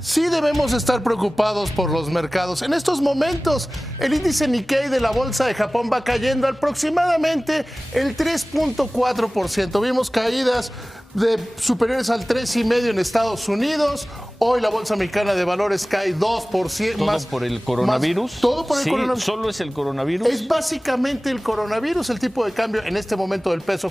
Sí debemos estar preocupados por los mercados. En estos momentos, el índice Nikkei de la bolsa de Japón va cayendo aproximadamente el 3.4%. Vimos caídas de superiores al 3,5% en Estados Unidos. Hoy la bolsa mexicana de valores cae 2%. ¿Todo más, por el coronavirus? más- todo por el Sí, coronavirus. ¿Solo es el coronavirus? Es básicamente el coronavirus, el tipo de cambio en este momento del peso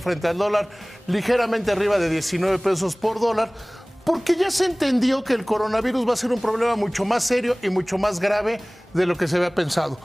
frente al dólar, ligeramente arriba de 19 pesos por dólar, porque ya se entendió que el coronavirus va a ser un problema mucho más serio y mucho más grave de lo que se había pensado.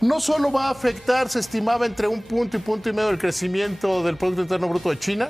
No solo va a afectar, se estimaba entre un punto y punto y medio el crecimiento del Producto Interno Bruto de China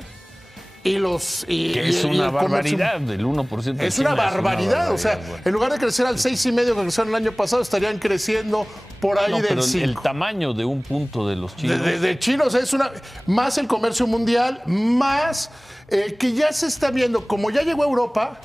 y los... Y, que es y una el barbaridad, del 1%. de es una barbaridad, o sea, en lugar de crecer al 6,5 que crecieron el año pasado, estarían creciendo por ahí No, del pero el, 5. el tamaño de un punto de los chinos. de- de chinos, es una. Más el comercio mundial, más eh, que ya se está viendo, como ya llegó a Europa,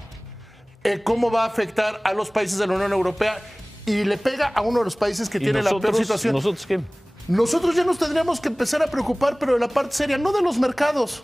eh, cómo va a afectar a los países de la Unión Europea y le pega a uno de los países que ¿Y tiene la peor situación. ¿Nosotros qué? Nosotros ya nos tendríamos que empezar a preocupar, pero de la parte seria, no de los mercados.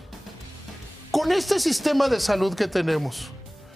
Con este sistema de salud que tenemos,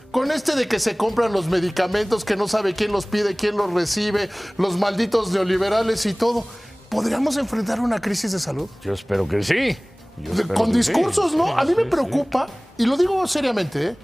con este de que se compran los medicamentos, que no sabe quién los pide, quién los recibe, los malditos neoliberales y todo, ¿podríamos enfrentar una crisis de salud? Yo espero que sí. Espero con que sí. discursos, ¿no? A mí me sí, preocupa, y lo digo seriamente, ¿eh?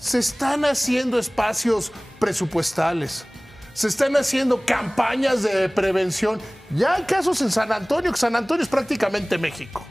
se están haciendo espacios presupuestales, se están haciendo campañas de prevención. Ya hay casos en San Antonio, que San Antonio es prácticamente México.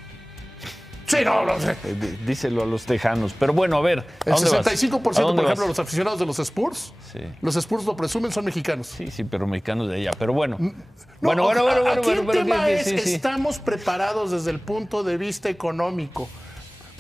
Sí, no, no sé. Eh, Díselo a los tejanos. Pero bueno, a ver. ¿a El dónde vas? 65%, ¿A por ejemplo, vas? los aficionados de los Spurs, Sí. los Spurs lo presumen, son mexicanos. Sí, sí, pero mexicanos de allá. Pero bueno. No, bueno, bueno, bueno, bueno, Aquí bueno, el tema es, sí, sí. estamos preparados desde el punto de vista económico.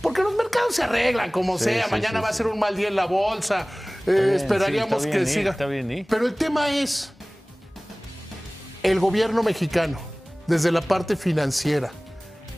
Porque los mercados se arreglan como sea. Mañana va a ser un mal día en la bolsa. eh, bien, esperaríamos que bien, siga. está bien, ¿eh? Pero el tema es el gobierno mexicano, desde la parte financiera,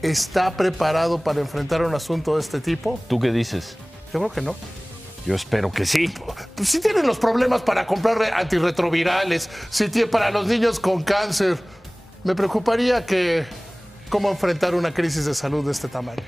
está preparado para enfrentar un asunto de este tipo. ¿Tú qué dices? Yo creo que no. Yo espero que sí. Pues sí tienen los problemas para comprar re- antirretrovirales, sí tiene para los niños con cáncer. Me preocuparía que cómo enfrentar una crisis de salud de este tamaño.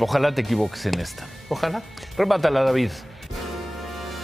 Ojalá te equivoques en esta. Ojalá. Remátala, David.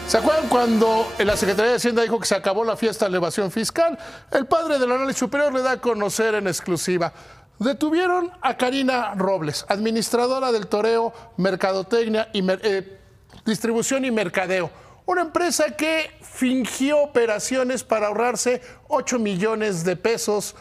¿Se acuerdan cuando la Secretaría de Hacienda dijo que se acabó la fiesta de evasión fiscal? El padre del análisis superior le da a conocer en exclusiva. Detuvieron a Karina Robles, administradora del Toreo Mercadotecnia y eh, Distribución y Mercadeo, una empresa que fingió operaciones para ahorrarse 8 millones de pesos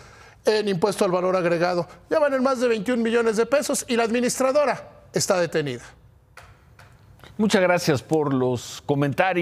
en impuesto al valor agregado. Ya van en más de 21 millones de pesos y la administradora está detenida. Muchas gracias por los comentarios.